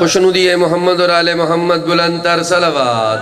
खुशनुदी मोहम्मद और आले मोहम्मद बुलंदर सलावात।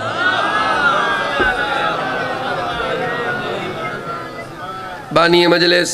बानी मजलिस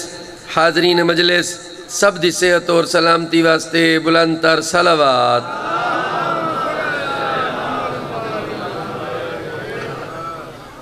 हाजरीन मजलिस, सब दी सेहत और सलामती वास्ते बुलंदर सलावात।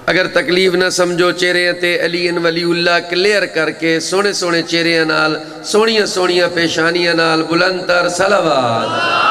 अगर तकलीफ़ ना समझो चेहरे ते अली अन वलीउल्ला क्लियर करके सोने सोने चेहरे नाल सोनिया सोनिया पेशानियाँ नाल बुलंदर सलावात। अरे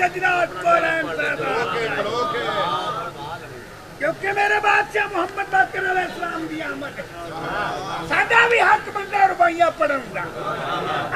सजरात क्योंकि मेरे बादशाह मोहम्मद बाकर इस्लाम आमद साडा भी हक बनता रुपया पढ़ूँगा।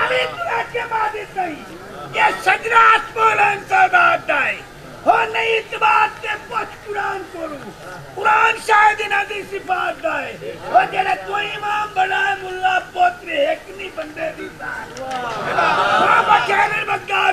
अभी तुला के नहीं ये सजरात साहब आता हो। नहीं इतबार ते पुछ कुरान कोरू कुरान शायद इन्हां दी सिफात दाई हो। जेड़ा तू इमाम बनाए मुल्ला पोतरे एक नहीं बंदे दी। साथ बाबा कहने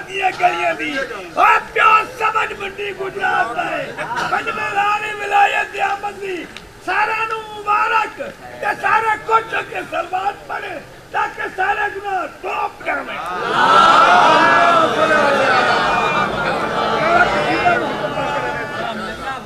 दिए गलियाँ दी। ओ प्यो समझ मंडी गुजरात है। पंज विलायत दी आमद सारा नु मुबारक। ते सारे कुछ के सलवात पड़े ताकि सारे गुनाह टॉप जावे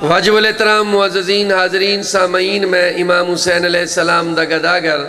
वाजिबुल एहतराम मुअज़्ज़ीन हाजरीन, सामईन, मैं इमाम हुसैन सलाम दा गदागर।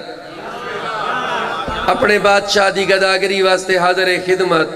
अपने बादशाह दी गदागरी वास्ते हाजिर खिदमत।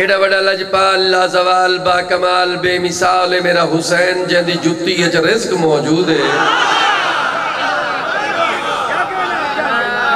एडा बड़ा लजपाल, लाजवाल, बाकमाल, बेमिसाल है मेरा हुसैन, जंदी जुत्ती च रिस्क मौजूद है।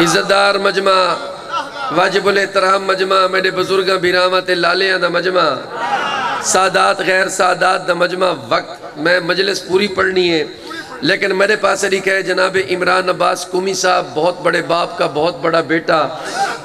इज्जतदार मजमा वाजिबुल एहतराम मजमा, मेरे बुज़ुर्ग ते लालियाँ दा मजमा, सादात, गैर सादात दा मजमा, वक्त मैं मजलिस पूरी पढ़नी है। लेकिन मेरे पास लिखा है जनाब इमरान अब्बास कुमी साहब, बहुत बड़े बाप का बहुत बड़ा बेटा।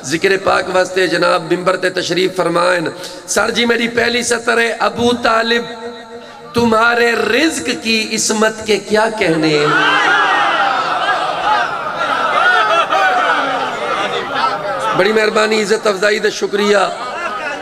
ज़िक्र पाक वास्ते जनाब बिम्बर ते तशरीफ़ फरमाएन, सर जी मेरी पहली सतर है अबू तालिब, तुम्हारे रिज्क की इसमत के क्या कहने बड़ी मेहरबानी, इज़्ज़त, अफजाई दा शुक्रिया।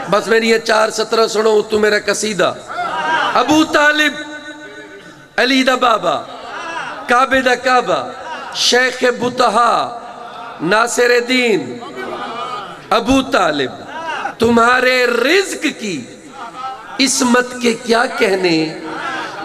बस मेरी ये चार सत्रह सुनो, तू मेरा कसीदा। अबू तालिब अली दा बाबा काबे दा काबा शेख बुतहा नासिर दीन अबू तालिब तुम्हारे रिज्क की इसमत के क्या कहने?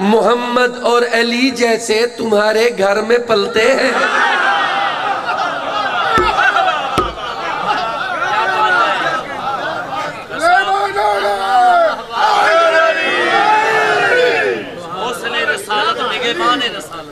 मोहम्मद और अली जैसे तुम्हारे घर में पलते हैं।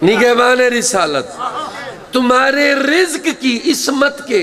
निगहबान रिसालत। तुम्हारे रिज्क की इसमत के।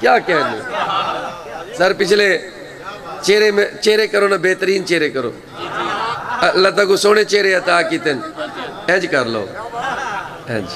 क्या कहने सर पिछले चेहरे में चेहरे करो ना बेहतरीन चेहरे करो। अल्लाह तक सोने चेहरे अता की तेन। एज कर लो। एज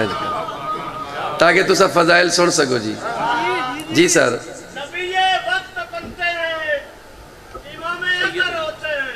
एज कर। ताकि तुसा फजाइल सुन सको जी। जी सर।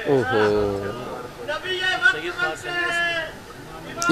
ओहो नबी ये वक्त बनते हैं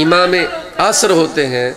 इमाम आसर होते हैं।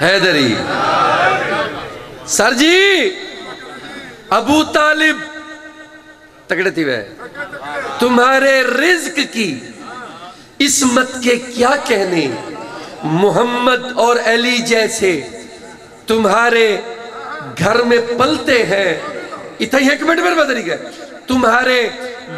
हैं Haider. Sir ji Abu Talib तगड़े थी वह तुम्हारे रिज्क की इसमत के क्या कहने? मोहम्मद और अली जैसे तुम्हारे घर में पलते हैं। इतना एक मिनट में बदल गए तुम्हारे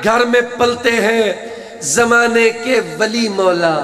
घर में पलते हैं, जमाने के वली मौला।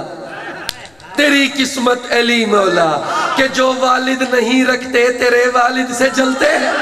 तेरी किस्मत अली मौला, के जो वालिद नहीं रखते, तेरे वालिद से जलते हैं।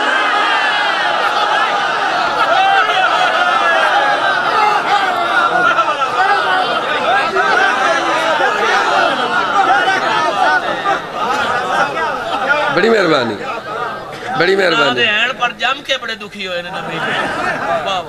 बड़ी मेहरबानी बड़ी मेहरबानी। पर जम के बड़े दुखी होए ने नबी। वाह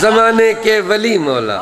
जमाने के वली मौला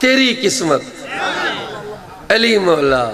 तेरी किस्मत। अली मौला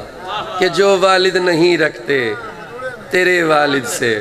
के जो वालिद नहीं रखते तेरे वालिद से।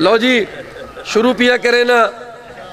लो जी शुरू पिया करे ना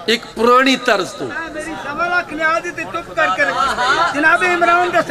एक पुरानी तर्ज तू। ते जनाब इमरान के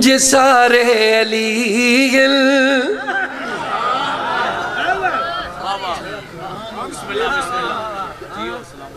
जे सारे अली वाह वाह बिस्मिल्लाह बिस्मिल्लाह जियो सलाम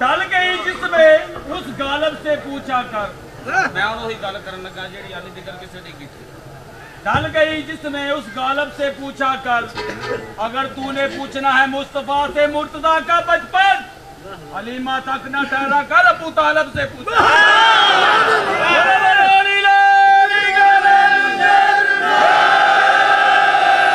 टल गई जिसमें उस गालब से पूछा कर मैं ਹੁਣ ਉਹੀ ਗੱਲ ਕਰਨ ਲੱਗਾ ਜਿਹੜੀ ਆਲੀ ਜ਼ਿਕਰ ਕਿਸੇ ਨੇ ਕੀਤੀ टल गई जिसमें उस गालब से पूछा कर अगर तूने पूछना है मुस्तफा से मुर्तदा का बचपन अलीमा तक न ठहरा कर, अबू तालब से पूछा।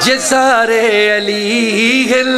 जे सारे अली हिल,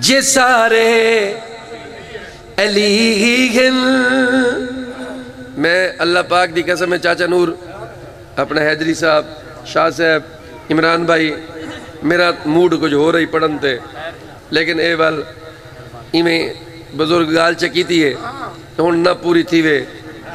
जे सारे अली हिल। मैं अल्लाह पाक दी कसम है, चाचा नूर, अपना हैदरी साहब, शाह साहब इमरान भाई, मेरा मूड कुछ हो रही पढ़न ते, लेकिन ए वाल इवें बुज़ुर्ग गाल चकी थी है तो ना पूरी थी वे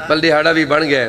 बल दिहाड़ा भी बन गया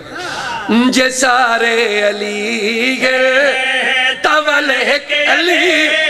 जे सारे अली है तवल अली।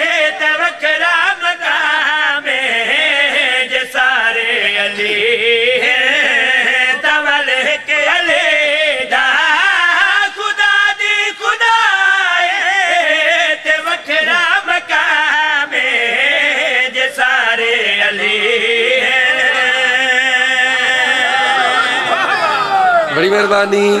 बड़ी मेहरबानी।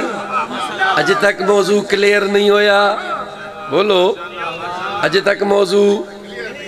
अज तक मौजू क्लियर नहीं होया। बोलो। अज तक मौजू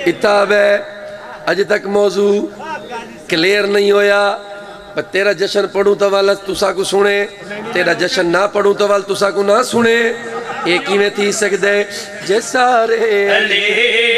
इताब है। अज तक मौजू क्लियर नहीं होया। पर तेरा जश्न पढ़ू तो वाल तुसा को सुने। तेरा जश्न ना पढ़ू तो वाल तुसा को ना सुने। ये किवें थी सकदे? जे सारे अली।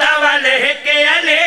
तवल के अले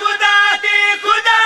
खुदा खुदा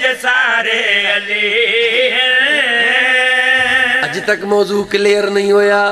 जे सारे अली तक मौजू क्लियर नहीं होया।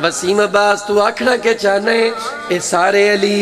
वसीम अब्बास, तू आखना के है? ये सारे अली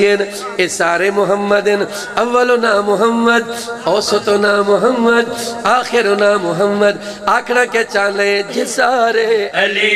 ये सारे मुहम्मदन, अव्वलो ना मुहम्मद, औसतो ना मुहम्मद, आखिर ना मुहम्मद। आखना के चाहने जे सारे अली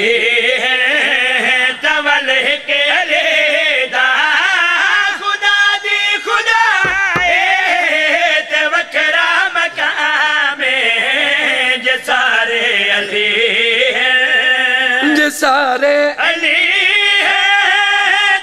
तवल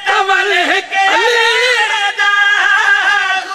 कमल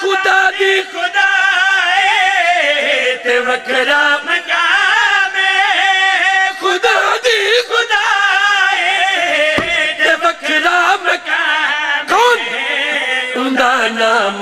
खुदा खुदा दुदा खुद तुदा नाम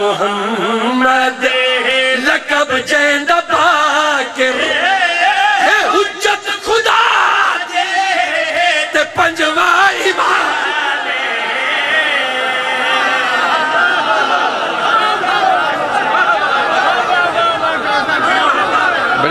रकब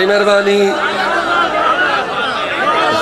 मेहरबानी।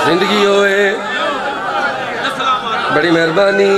ज़िंदगी होए। बड़ी मेहरबानी।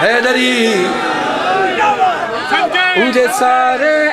हैदरी। मुझे सारे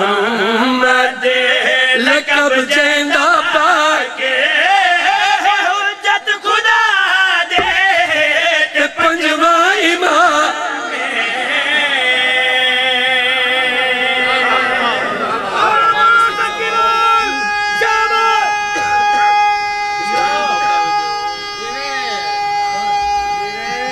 मोहम्मद लकब जैंदा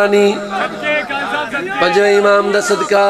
बड़ी मेहरबानी पंजवें इमाम दा सदका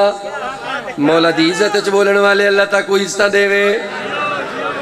मौला दी इज़्ज़त च बोलन वाले अल्लाह तक कोई हिस्सा देवे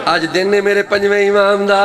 अज दिन ने मेरे पंजवें इमाम दा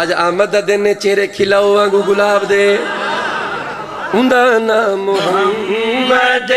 अज आमद दा दिन ने चेहरे खिलाओ वांगू गुलाब दे उंदा नाम मोहम्मद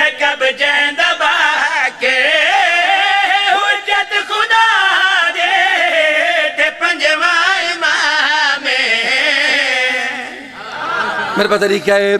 लकब मेरे पास तरीका है।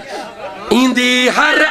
इंदी हर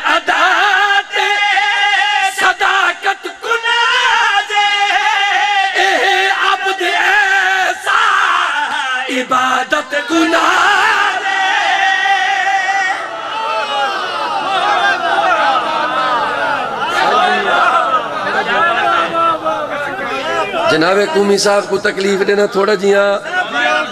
जनाब कुमी साहब को तकलीफ़ देना थोड़ा जिया।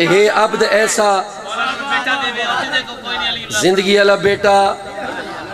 ये अब्द ऐसा बेटा देवे जिंदे को कोई नहीं अली ज़िंदगी वाला बेटा,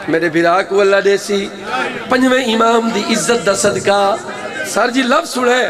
मेरे बिरा को अल्लाह देसी, पंजवें इमाम दी इज़्ज़त दा सदका। सर जी लफ सुने।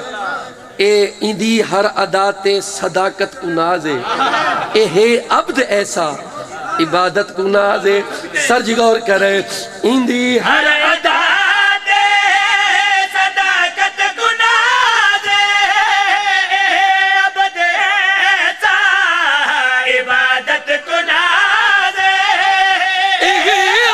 ए इंदी हर अदा ते सदाकत को नाज ए, है अब्द ऐसा, इबादत को नाजे सर जी, गौर करे। इंदी हर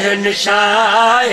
शहनशाह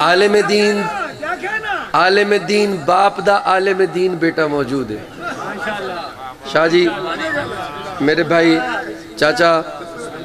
आलिम दीन आलिम दीन, बाप दा आलिम दीन बेटा मौजूद है। शाह जी, मेरे भाई, चाचा,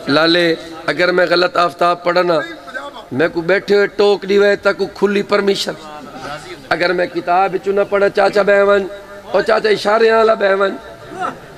लाले, अगर मैं गलत आफ्ताब पढ़ना मैं को बैठे हुए टोक दी हुए तक खुली परमिशन। अगर मैं किताब चु न पढ़ा, चाचा बहवन, और चाचा इशारे वाला बहवन,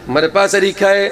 मेरे पास तरीका है,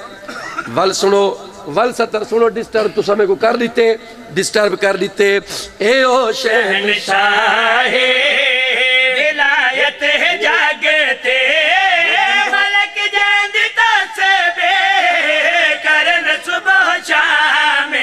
वल सुनो वल सतर सुनो डिस्टर्ब तो समय को कर देते डिस्टर्ब कर देते। ए ओ जागते शाम।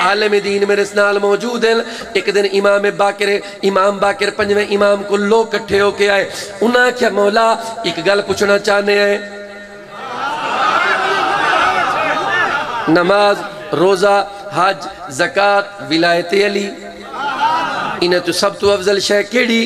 आलम दीन मेरे नाल मौजूद हैं, एक दिन इमाम बाकिर इमाम बाकिर पंजवें इमाम को लोग इकट्ठे होके आए। उन्हें आख्या, मौला, एक गल पूछना चाहने हैं नमाज़, रोजा, हज, जक़ात, विलायत अली। इन्हें तो सब तो अफजल शह केड़ी?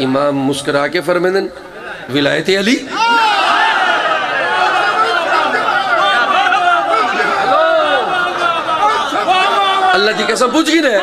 इमाम मुस्कुरा के फरमेंदन, विलायत अली। अल्लाह की कसम पूछ गिन है।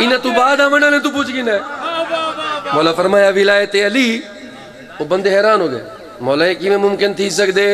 इन्हें तू बाद आमना ने तू पूछ गिन मौला फरमाया, विलायत अली, वो बंदे हैरान हो गए। मौला ये किमें मुमकिन थी सकदे।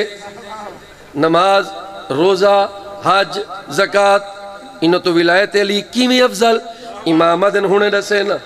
नमाज़, रोजा हज, जक़ात इन तो विलायत अली किमें अफजल, इमाम हुने दसे ना।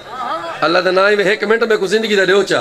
अल्लाह नाम ही एक मिनट में को ज़िंदगी दा देओ चा।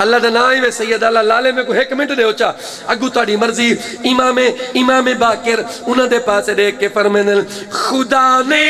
अल्लाह नाम ही सैयद अल्लाह लाले में को एक मिनट देओ चा। अगू ताड़ी मर्ज़ी, इमाम इमाम बाकिर, उन्हां दे पासे देख के फरमाने खुदा ने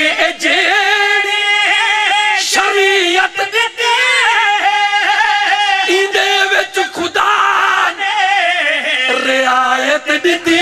खुदा ने रियायत दिती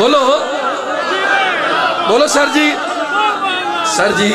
बोलो। बोलो, सर जी। सर जी,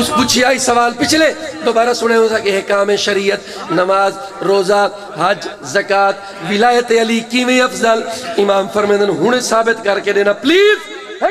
उस पूछी आई सवाल पिछले, दोबारा सुने हो सके है काम शरीयत, नमाज़, रोजा, हज, जक़ात, विलायत अली किवें अफजल, इमाम फरमेंदन हुने साबित करके देना, प्लीज़। है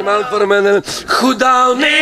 इमाम फरमेंदन, खुदा ने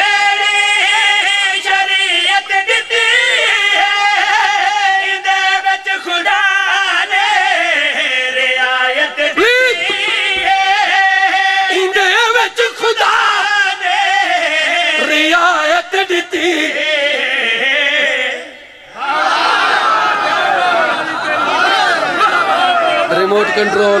कंट्रोल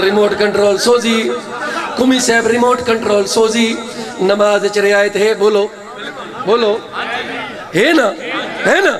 रिमोट कंट्रोल सोजी कुमी साहब रिमोट कंट्रोल सोजी नमाज़ च रियायत है बोलो बोलो है ना है ना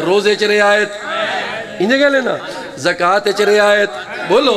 रोज़े च रियायत इंज गल ना जक़ात च रियायत बोलो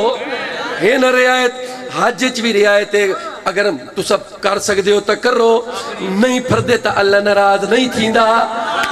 है ना रियायत हज च भी रियायत है अगर तुस कर सकते हो तो करो नहीं फरदे तो अल्लाह नाराज़ नहीं थींदा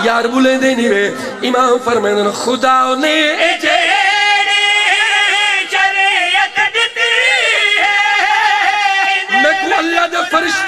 यार बुलेंदे नहीं वे इमाम फरमाइन खुदा ने मैं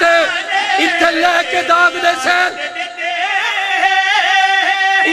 दे फरिश्ते इत्थे लेके दाग दे सैन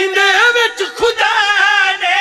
इंदे विच खुदा ने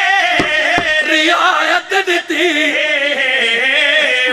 रियायत दिती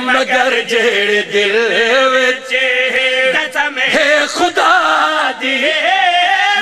मगर जेड़े दिल विच है खुदा दी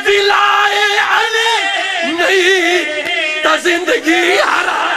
विलाए अली नहीं ता जिंदगी हराम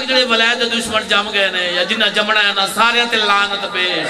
तक जोड़े वलैद दुश्मन जम गए ने जिन्हें जमना है ना सारे ते लानत पेश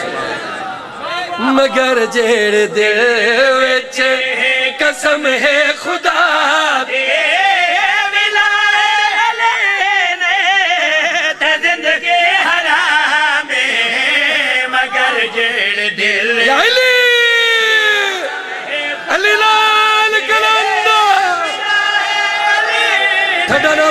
मगर जेड़े दिल कसम है खुदा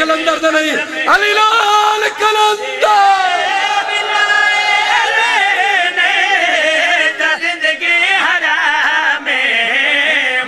कलंदर तो नहीं। अली लाल कलंदर।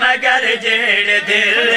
मगर जेड़ दिल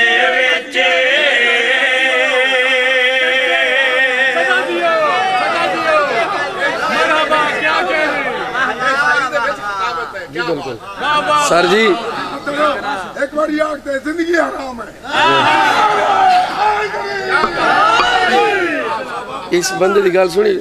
बिल्कुल सर जी। एक बार ज़िंदगी हराम है। इस बंदे की गल सुनी?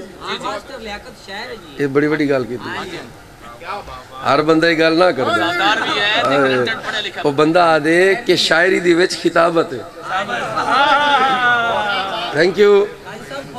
ये बड़ी बड़ी गल की हर बंदा ये गल ना कर। हाँ, बंदा आ दे कि शायरी दी विच खिताबत थैंक यू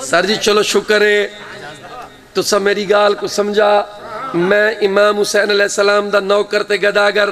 सर जी चलो शुक्र है। तुसा मेरी गाल को समझा। मैं इमाम हुसैन अलैहिस्सलाम का नौकर ते गदागर।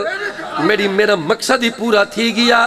मेरी मेरा मकसद ही पूरा थी गया।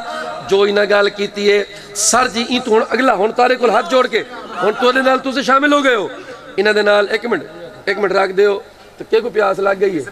ਜੋ ਇਹਨਾਂ ਗੱਲ ਕੀਤੀ ਏ, ਸਰ ਜੀ, ਇਹ ਤੋਂ ਅਗਲਾ, ਹੁਣ ਤਾਰੇ ਕੋਲ ਹੱਥ ਜੋੜ ਕੇ, ਹੁਣ ਤੁਹਾਡੇ ਨਾਲ ਤੁਸੀਂ ਸ਼ਾਮਿਲ ਹੋ ਗਏ ਹੋ। ਇਹਨਾਂ ਦੇ ਨਾਲ 1 ਮਿੰਟ 1 ਮਿੰਟ ਰੱਖ ਦਿਓ, ਤੇ ਕਿ ਕੋ ਪਿਆਸ ਲੱਗ ਗਈ ਹੈ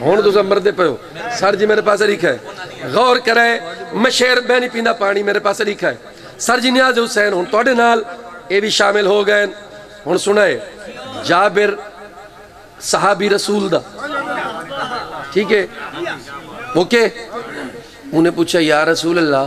ਹੁਣ ਤੁਸੀਂ ਅੰਮ੍ਰਿਤ ਪਿਓ ਸਰ ਜੀ, ਮੇਰੇ ਪਾਸ ਲਿਖਿਆ ਹੈ, ਗੌਰ ਕਰੇ ਮੈਂ ਸ਼ੇਰ ਪੀਂਦਾ ਪਾਣੀ ਮੇਰੇ ਪਾਸ ਲਿਖਿਆ ਹੈ। ਸਰ ਜੀ, ਨਿਆਜ਼ ਹੁਸੈਨ ਹੁਣ ਤੁਹਾਡੇ ਨਾਲ, ਇਹ ਵੀ ਸ਼ਾਮਿਲ ਹੋ ਗਏ। ਹੁਣ ਸੁਣਾਏ ਜਾਬਿਰ ਸਹਾਬੀ ਰਸੂਲ ਦਾ। ਠੀਕ ਹੈ ਓਕੇ? उन्हें पूछा, या रसूल अल्लाह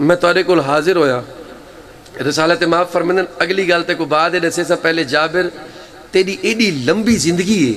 मैं तेरे को हाजिर होया। रसालत माफ़ फरमंद अगली गल ते को बाद दसे सा पहले जाबिर, तेरी एडी लंबी ज़िंदगी है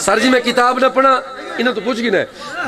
सर जी, मैं किताब न पढ़ा इन्हें तो पूछ गिना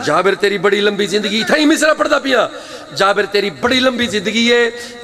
जाबिर तेरी बड़ी लंबी ज़िंदगी था ही मिसरा पढ़ता पिया। जाबिर तेरी बड़ी लंबी ज़िंदगी है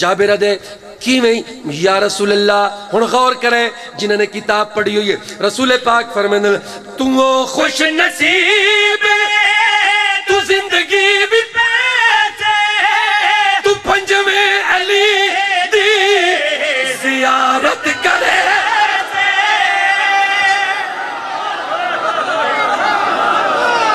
जाबिर अदे किवें या रसूल अल्लाह हुन गौर करे जिन्होंने किताब पढ़ी हुई है रसूल पाक फरमाने तू खुश नसीब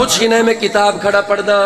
कुछ में किताब खड़ा पढ़ना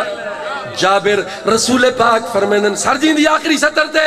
जाबिर रसूल पाक फरमेंदन सर जी दी आखिरी सतर थे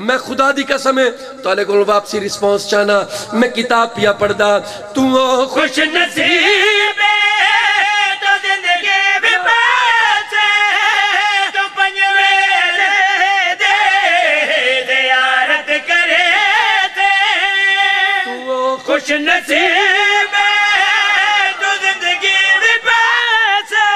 मैं खुदा दी कसम है तोले को वापसी रिस्पांस चाहना, मैं किताब पिया पढ़दा। तू खुश नसीब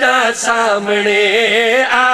जदा सामने आ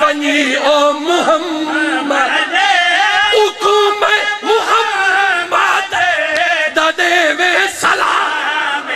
वञी ओ मुहम्मद। सलाम।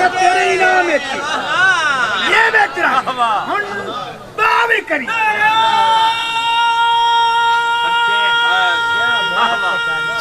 ये तेरे इनाम है। ये बावी करी।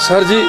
सर जी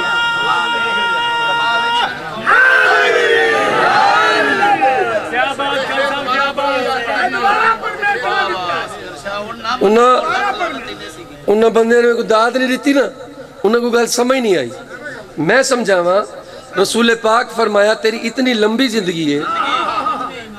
क्या बात कर साहब क्या बात दोबारा पढ़ने का ਉਹਨਾਂ ਉਹਨਾਂ ਬੰਦਿਆਂ ਨੇ ਕੋਈ ਦਾਤ ਨਹੀਂ ਦਿੱਤੀ ਨਾ ਉਹਨਾਂ ਕੋਈ ਗੱਲ ਸਮਝ ਨਹੀਂ ਆਈ ਮੈਂ ਸਮਝਾਵਾਂ रसूल पाक फरमाया तेरी इतनी लंबी जिंदगी है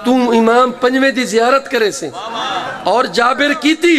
तू इमाम पंजवे दी जियारत करे से और जाबिर की थी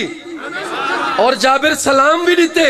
और जाबिर सलाम भी दिते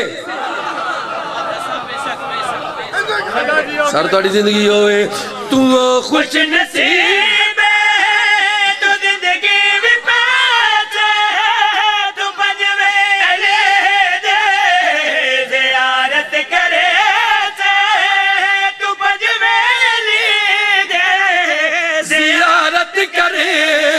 सर थोड़ी जिंदगी होए तू खुश नसीब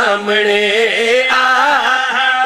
सामने आ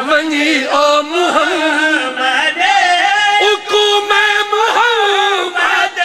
वही ओ मुहम्मद। हुकुम मुहम्मद।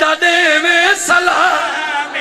दादे में सलाम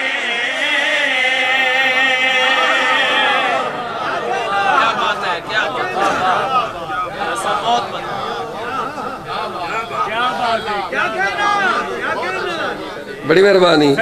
बड़ी मेहरबानी।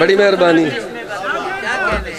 बड़ी मेहरबानी।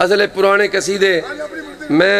असल पुराने कसीदे मैं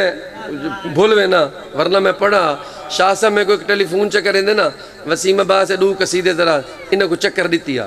भूल वे ना वरना मैं पढ़ा शाह साहब में को एक टेलीफोन चक्कर रेंदे ना वसीम अब्बास से डू कसीदे जरा इन्हें को चक्कर दिती आ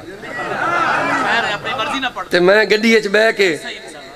ते मैं गड्डी च बह के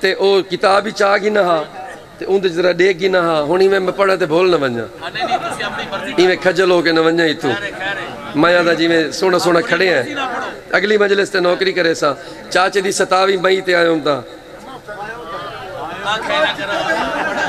ते ओ किताब ही चाह गी ना हा ते उंदे च जरा डेग गी ना हा हुनी मैं मैं पढ़ा ते भूल ना वंजा इवें खजल हो के ना वंजा इथों माया दा जिवें सोना सोना खड़े हैं अगली मजलिस ते नौकरी करे सा चाचे दी सतावी मई ते आयो ता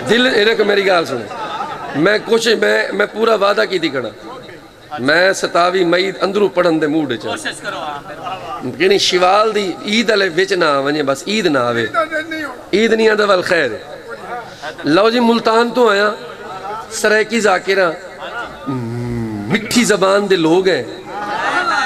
दिल इहने मेरी गाल सुने। मैं कुछ मैं मैं पूरा वादा की खड़ा मैं सतावी मई अंदरू पढ़न दे मूड च। शिवाल दी ईद वाले विच ना वने बस ईद ना आवे। ईद नहीं आंदा वल खैर। लो जी मुल्तान तो आया। सरायकी जाकिरा मिठी जबान दे लोग हैं।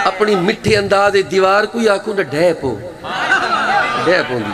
अपनी मिठे अंदाज दीवार कोई आखू ना डैप हो डैप होंदी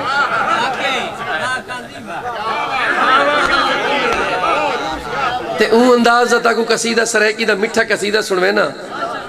ते ऊ अंदाज दा ताकू कसीदा सरायकी दा मिठा कसीदा सुनवे ना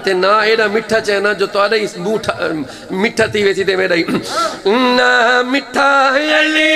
ते ना एड़ा मिठा चैना जो तुआडे इस मुँह ठा- मिठा थी वेसी ते मेरा ही ना मिठा अली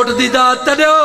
रिमोट दी दात दियो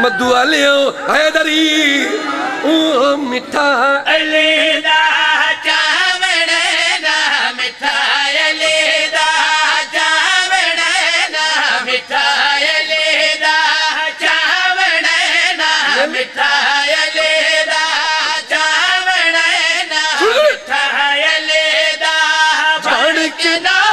लियो आलियो हैदरी ओ मिठा मिठाई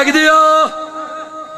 ਲੱਗਦੇ ਹੋ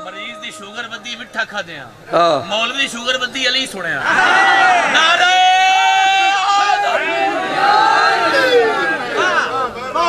ਮਰੀਜ਼ ਦੀ ਸ਼ੂਗਰ ਵੱਧੀ ਮਿੱਠਾ ਖਾਦੇ ਆ ਮੌਲਵੀ ਦੀ ਸ਼ੂਗਰ ਵੱਧੀ ਅਲੀ ਸੁਣਿਆ ਨਾਰੇ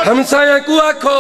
ਹਮਸਾਇਆ ਕੋ ਆਖੋ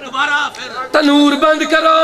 ਦੁਬਾਰਾ ਫਿਰ ਤਨੂਰ ਬੰਦ ਕਰੋ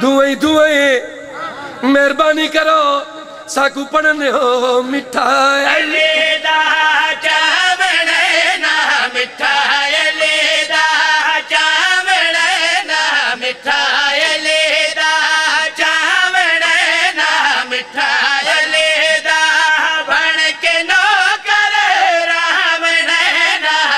ਦੁਵੇ ਦੁਵੇ ਮਿਹਰਬਾਨੀ ਕਰੋ ਸਾਕੂ ਪੜਨੇ ਹੋ ਮਿੱਠਾ ਅਲੀ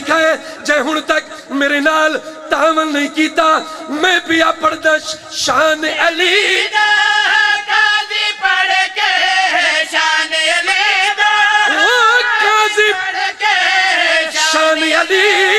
तरीका है जे हूँ तक मेरे नाल तामल नहीं किया मैं पिया पढ़दा शान अली। शान अली।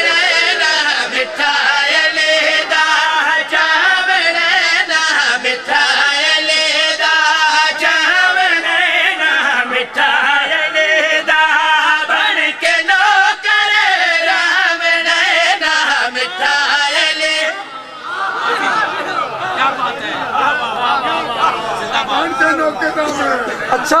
अच्छा।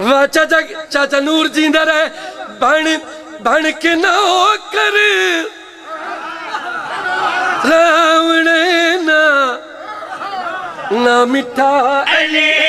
वा चाचा चाचा नूर जींदा रहे बण बण के ना हो कर रावण ना। ना मिठा। अली।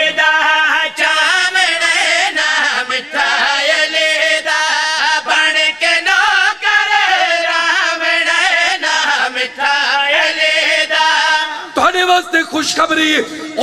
खुशखबरी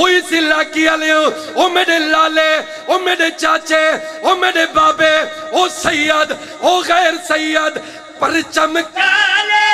ओई सिला किया ले ओ मेरे लाले ओ मेरे चाचे ओ मेरे बाबे ओ सैयद ओ गैर सैयद परचम काले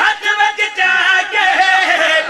हाथ वज जाके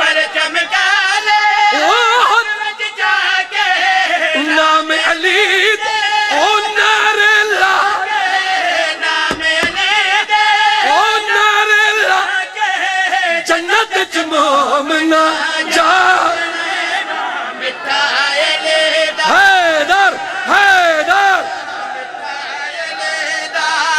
परचम काले ओ हाथ वज जाके नाम अली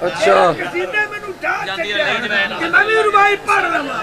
है अच्छा कसीदे में उठा ਜਾਂਦੀ ਹੈ ਲੈ ਜਵੈਨ कि मैं भी रुबाई पढ़ रहा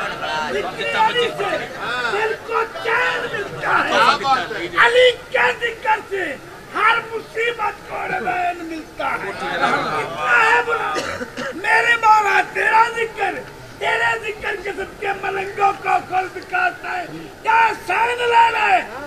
दिल को चैन मिलता है अली के जिक्र से हर मुसीबत को रवैन मिलता है कितना है बुरा मेरे मौला तेरा जिक्र तेरे जिक्र के सबके मलंगों को खुल दिखाता है क्या सहन लेना है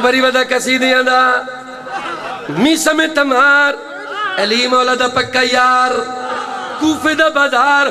भरी वदा कसीदियाँ दा। मीसम तमार, अली मौला दा पक्का यार, कूफे दा बाज़ार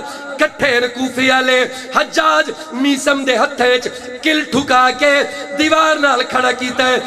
हजाज मीसम दे च किल ठुका के दीवार नाल खड़ा कीता है।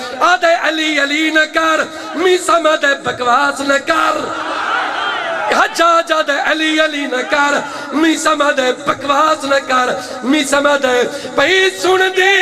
अली अली न कर मीसम बकवास न कर। हजाज आदे अली अली न कर मीसम आदे बकवास न कर। मीसम आदे भई सुन दे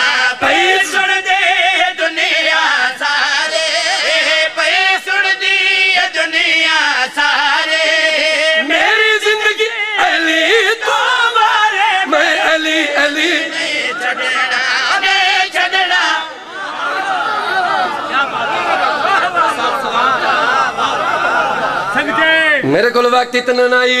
मेरे को वक्त इतना नहीं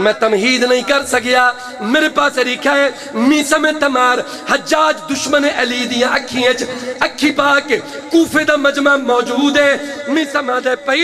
मैं तमहीद नहीं कर सकिया। मेरे पास लिखा है मीसम तमार हजाज दुश्मन अली दिया अखियाँ च। अखी पा कूफे दा मजमा मौजूद है। मीसम आदे पई।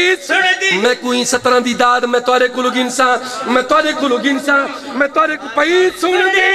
मैं कोई सतरां दी दाद मैं तोरे कोलो गिनसा मैं तोरे कोलो गिनसा मैं तोरे को पई सुन दे।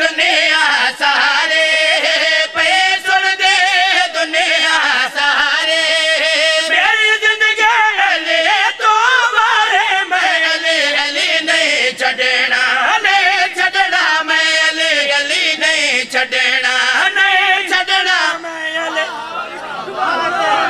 दुनिया सारे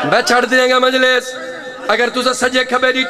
मैं छड़ देंगा मजलिस। अगर तुझे सजे खबे दी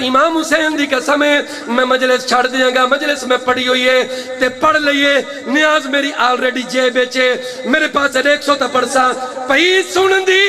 इमाम हुसैन दी कसम है, मैं मजलिस छड़ देंगा मजलिस में पढ़ी हुई है, ते पढ़ लिए नियाज मेरी ऑलरेडी जेब बेचे मेरे पास एक सौ पड़सा पई सुन दी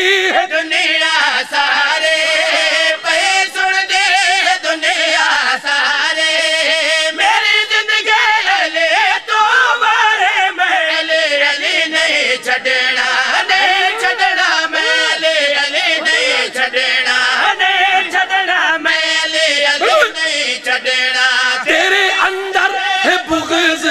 दुनिया सारे।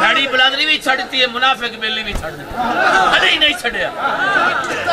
भैड़ी बलादरी भी छड़ती है, मुनाफिक बेली भी छड़ देती है अली नहीं छड़िया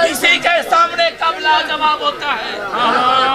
इसी के सामने कबला जवाब होता है।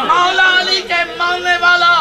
मौला अली के मानने वाला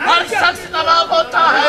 हर शख्स जवाब होता है।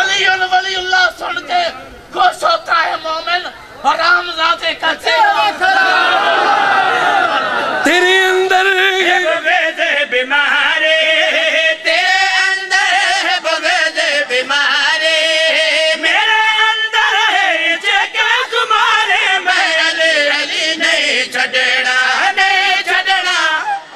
अली वलीउल्लाह सुन के खुश होता है मोमिन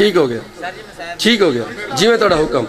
ਠੀਕ ਹੋ ਗਿਆ ਠੀਕ ਹੋ ਗਿਆ ਜਿਵੇਂ ਤੁਹਾਡਾ ਹੁਕਮ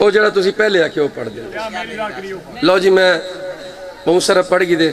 ਉਹ ਜਿਹੜਾ ਤੁਸੀਂ ਪਹਿਲੇ ਆਖਿਆ ਉਹ ਪੜ ਦਿਓ ਲਓ ਜੀ ਮੈਂ ਬਹੁਤ ਸਾਰਾ ਪੜ ਗਈ ਦੇ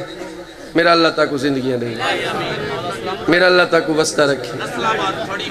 मेरा अल्लाह ताकू जिंदगियां दे मेरा अल्लाह ताकू वस्ता रखे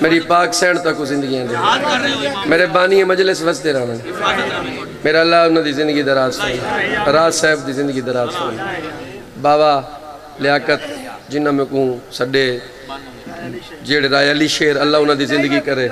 मेरी पाक सैन ताकू जिंदगियां दे मेरे बानी मजलिस वसते रहना मेरा अल्लाह उन्होंने जिंदगी दराज फरमाए राज साहब की जिंदगी दराज फरमाए बाबा लियाकत जिन्ना में को सडे जेड़े राय अली शेर, अल्लाह उन्होंने ज़िंदगी करे।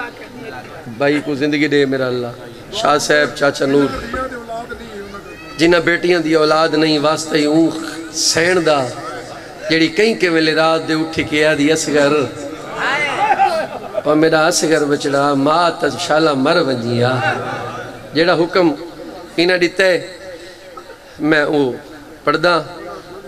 भाई को ज़िंदगी दे मेरा अल्लाह। शाह साहब, चाचा नूर। जिन्हें बेटिया की औलाद नहीं, वास्ते ऊख सहन का जी कई के वेले रात दे उठी के आदि असगर। मेरा असगर बचड़ा माँ तशाला मर वजी आ जोड़ा हुक्म इन्हें दिता है मैं वो पढ़दा।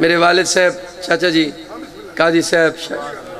मेरे वालिद साहब, चाचा जी, काजी साहब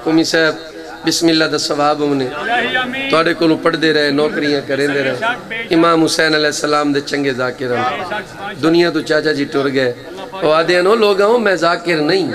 कुमी साहब ਸਾਹਿਬ ਚਾਚਾ ਜੀ ਕਾਜੀ ਸਾਹਿਬ ਕੁਮੀ ਸਾਹਿਬ ਬਿਸਮਿਲ੍ਲਾ ਦਾ ਸਵਾਬ ਉਹਨੇ ਇਲਾਹੀ ਆਮੀਨ ਤੁਹਾਡੇ ਕੋਲੋਂ ਪੜਦੇ ਰਹੇ ਨੌਕਰੀਆਂ ਕਰਿੰਦੇ ਰਹੇ ਇਮਾਮ ਹੁਸੈਨ ਅਲੈਹ ਸਲਾਮ ਦੇ ਚੰਗੇ ਜ਼ਾਕਿਰ ਹਨ ਦੁਨੀਆ ਤੋਂ ਚਾਚਾ ਜੀ ਟੁਰ ਗਏ ਉਹ ਆਦੇ ਹਨ ਉਹ ਲੋਗ ਹਾਂ ਮੈਂ ਜ਼ਾਕਿਰ ਨਹੀਂ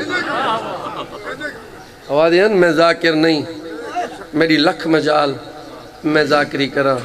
ਉਹ ਆਦੇ ਹਨ ਮੈਂ ਜ਼ਾਕਿਰ ਨਹੀਂ ਮੇਰੀ ਲੱਖ ਮਜਾਲ ਮੈਂ ਜ਼ਾਕਰੀ ਕਰਾਂ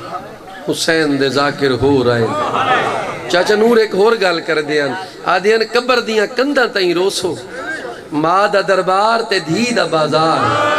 ਹੁਸੈਨ ਦੇ ਜ਼ਾਕਿਰ ਹੋ ਰਹੇ ਨੇ। ਚਾਚਾ ਨੂਰ ਇੱਕ ਹੋਰ ਗੱਲ ਕਰਦੇ ਹਨ ਆਦੇ ਹਨ ਕਬਰ ਦੀਆਂ ਕੰਧਾਂ ਤਾਈਂ ਰੋਸੋ ਮਾਂ ਦਾ ਦਰਬਾਰ ਤੇ ਧੀ ਦਾ ਬਾਜ਼ਾਰ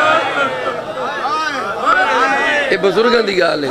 ये बुज़ुर्गों की गल है।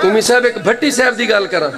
तुम्हें साहब एक भट्टी साहब की गल करा।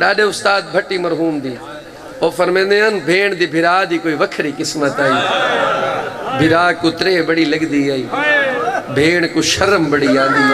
डाडे उस्ताद भट्टी मरहूम दी। और फरमेंदे भेण की बिरा की कोई वक्री किस्मत आई। बिरा कुतरे बड़ी लगती आई। भेण को शर्म बड़ी आई।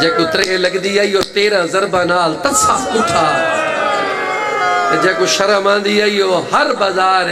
जे कुतरे लगती आई और तेरह जरबा नाल तस्सा उठा। जे को शर्म आती आई और हर बाज़ार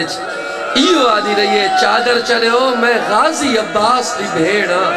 इो आदि रही है, चादर चले मैं गाजी अब्बास की भेड़ हाँ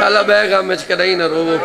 ਹਾਂ शाला बैगा में कदई ना रोवो।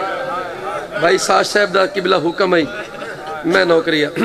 भाई साज साहब का किबला हुक्म है, मैं नौकरी ऐ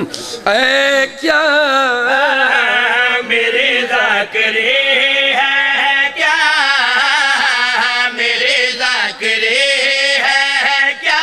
क्या? मेरे जाकरे है, क्या? मेरे जाकरे है, क्या?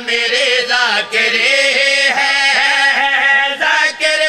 मेरे है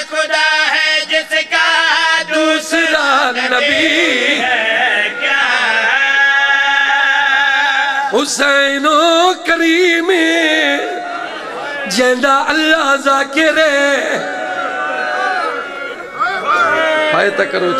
खुदा है जिसका दूसरा नबी है। हुसैनो करीम, जेंदा अल्लाह जाकिर हाय करो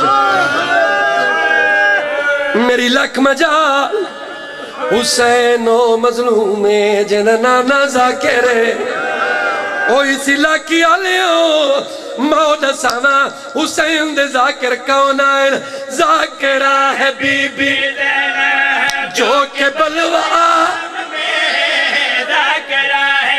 मेरी लख मजाल, हुसैनो मजलूम जेंदा नाना जाकिर ओ आलियो मौद सावा, हुसैन जाकिर कौन आए जाकिरा है बीबी।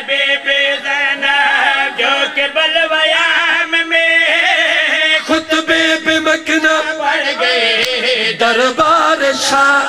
बेबे ज़ैनब जो कि बलवयाम में खुतबे पे मकना पड़ गए दरबार शाह।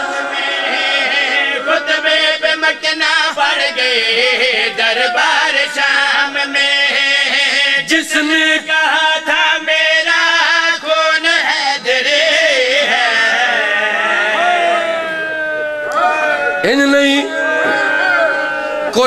खुतबे पे मकना पड़ गए दरबार शाम में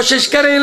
कोशिश करें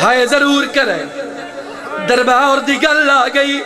हाय, ज़रूर करें। दरबार दी गल आ गई,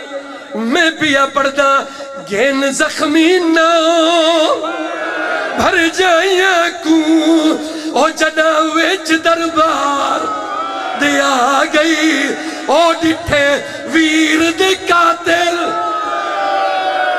मैं पिया पड़दा गेन जख्मी ना भर जाया कू ओ जदा विच दरबार दे आ गई, ओ डिठे वीर दे कातिल।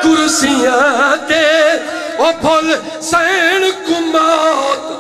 फुल सैन कुमात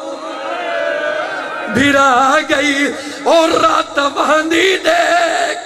भिरा गई और रात बांधी देख।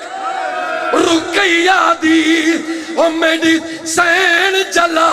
रुकैया दी, ओ मेरी सैन जला,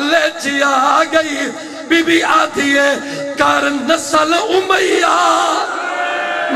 ले जिया गई। बीबी आती है कर नस्ल उमैया।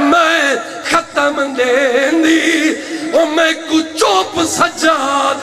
मैं खत्म देंदी ओ मैं कुछ चुप सजाद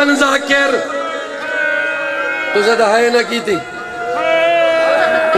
एहन जाकिर तुझे ना की थी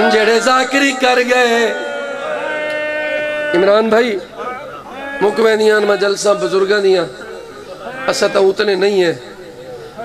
जेड़े जाकरी कर गए इमरान भाई मुकवे दियाँ मैं जलसा बुज़ुर्गों दियाँ असा तो उतने नहीं है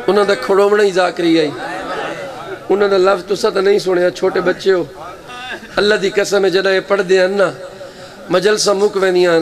उन्होंने खड़ोवना ही जाकरी आई उन्होंने लफ्ज तुसा तो नहीं सुनिया छोटे बच्चे हो अल्लाह की कसम है जरा पढ़ते हैं ना मजलसा मुकवे दियाँ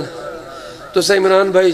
तुसा इमरान भाई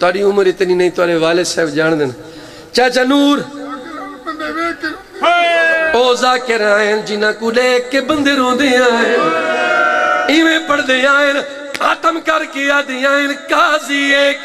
तारी उम्र इतनी नहीं तारे वाले साहब जान देन चाचा नूर। ओ जाकिर आयन जिन्हें को लेके बंदे रोंदे आए इवे पढ़ते आए खत्म करके आदिया काजी एक।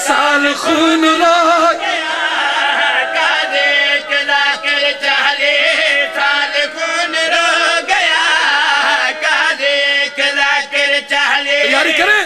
साल खून राख। करे।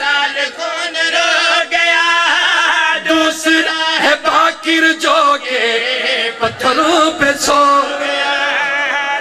पत्थरों पे सो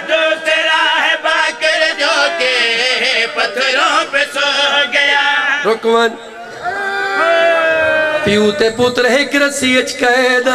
दूसरा है बाकर जो के पत्थरों पे सो गया रुकवन। ते पुत्र एक रस्सी कैद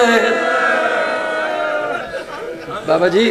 बाबा जी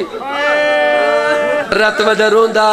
रत वद रोंदा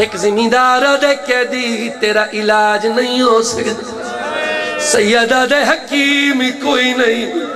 एक जिमींदार दे कैदी तेरा इलाज नहीं हो सकता। सैयदा दे हकीम कोई नहीं।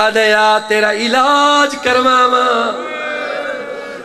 अदया, तेरा इलाज करवावा।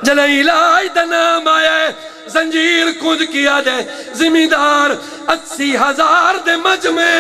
जल इलाज दा नाम आया जंजीर कुद किया दे जिमीदार अस्सी हज़ार दे मजमे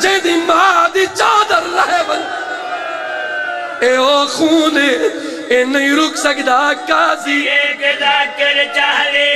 जेदी माँ दी चादर रहे बन। ए ओ खून, ए नहीं रुक सकदा काजी। एक जाकर चाले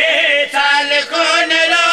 साल कौन रो?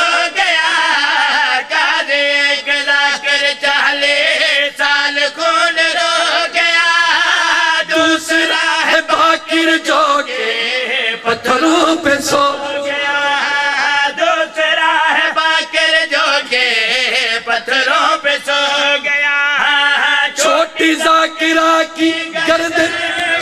गर्दन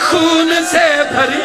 खून से भरी।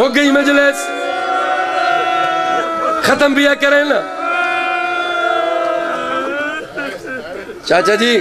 हो गई मजलिस। खत्म भी करें ना? चाचा जी,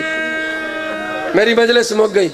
मेरी मजलिस मुक गई।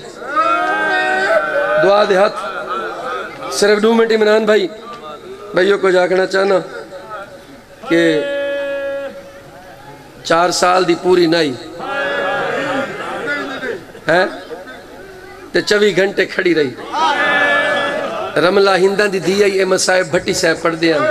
दुआ दे हाथ। सिर्फ़ दो मिनट इमरान भाई। भाइयों को जागना चाहना कि चार साल दी पूरी नाई। है? ते चौबी घंटे खड़ी रही। रमला हिंदा दी धी आई एम साहब भट्टी साहब पढ़दे हैं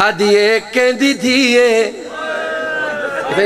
आदि कहंदी धीए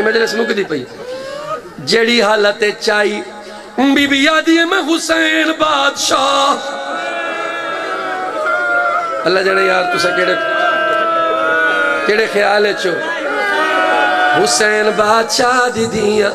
मजलिस मुकदी पई। जेड़ी हालत चाई बीबी आदि है मैं हुसैन बादशाह। अल्लाह जड़े यार, तुसा केड़े ख्याल चो हुसैन बादशाह दी दिया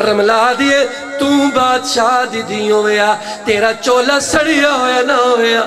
रमला दिए तू बादशाह दी दी होया, तेरा चोला सड़िया होया ना होया।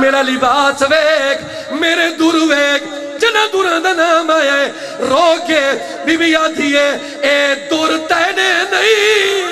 मेरा लिबास वेख, मेरे दुर वेख जना दुरा दा नाम आया है रो के बीबी आती है ए दुर तेने नहीं,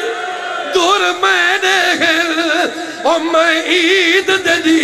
दुर मैंने ओ मैं ईद दे दी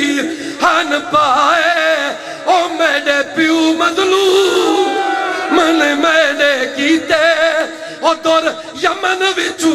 हन पाए, ओ मेरे प्यू मदलू मने मैंने दुर यमन बिचू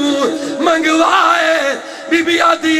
मंगवाए बीबी आती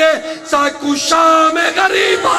साकू शाम गरीबा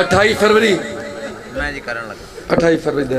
अठाई फरवरी। मैं जी करन लगा। अठाई फरवरी दे